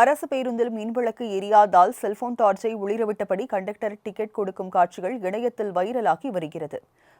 அரசு பேருந்தில் மின்விளக்கு எரியாதால் செல்போன் டார்ச்சை ஒளிரவிட்டபடி கண்டக்டர் டிக்கெட் கொடுக்கும் காட்சிகள் இணையத்தில் வைரலாகி வருகிறது.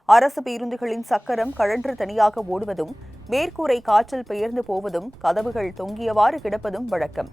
அரசு பேருந்துகளின் சக்கரம் கழன்று தனியாக ஓடுவதும் மேற்கூரை காற்றில் பெயர்ந்து போவதும் கதவுகள் தொங்கியவாறு கிடப்பதும் வழக்கம்.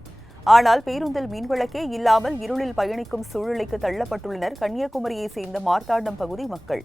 ஆனால் பேருந்தில் மின்விளக்கே இல்லாமல் இருளில் பயணிக்கும் சூழ்நிலைக்கு தள்ளப்பட்டுள்ளனர் கன்னியாகுமரியைச் சேர்ந்த மார்த்தாண்டம் பகுதி மக்கள்.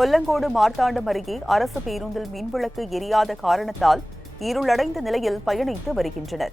கொல்லங்கோடு மார்த்தாண்டம் அருகே அரசு பேருந்தில் மின்விளக்கு எரியாத காரணத்தால் இருளடைந்த நிலையில் பயணித்து வருகின்றனர்.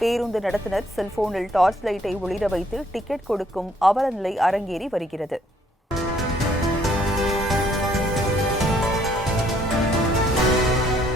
பேருந்து நடத்துனர் செல்போனில் டார்ச் லைட்டை ஒளிர வைத்து டிக்கெட் கொடுக்கும் அவல நிலை அரங்கேறி வருகிறது.